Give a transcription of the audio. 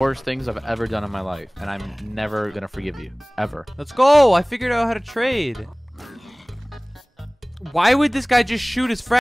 worst things I've ever done in my life, and I'm never gonna forgive you ever. Let's go. I figured out how to trade. Why would this guy just shoot his friend?